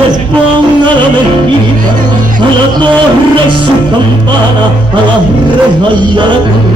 a la mezquita, a la torre y su campana, a la reja y a la cruz.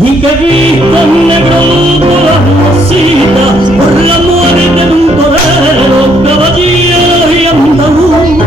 Y que vista negro por las mositas, por la muerte de un torero, caballero y andaluz.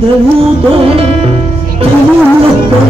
De luto, los campos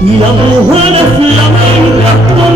y las mujeres flamencas con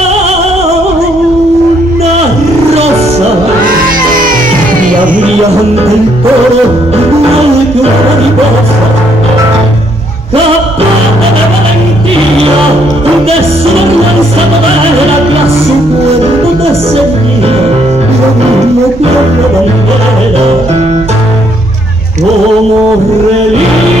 como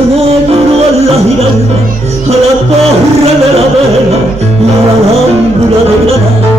negro a la giralda, a la torre de la vela a la alhambra de Granada.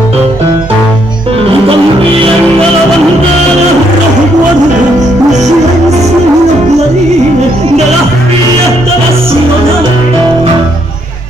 Y también a la bandera resguarde un silencio y los clarines de la fiesta nacional.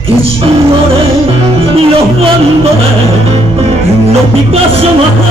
Que lloren los bandoneros en los Picasso más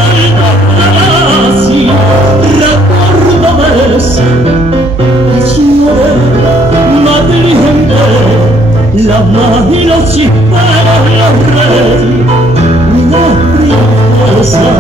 las más y los chisparos, los reyes y las princesas.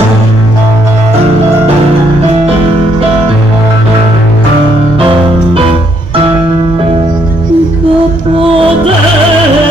Capote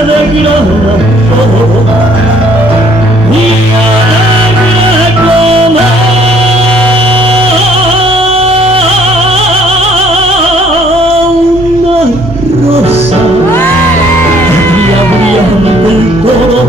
de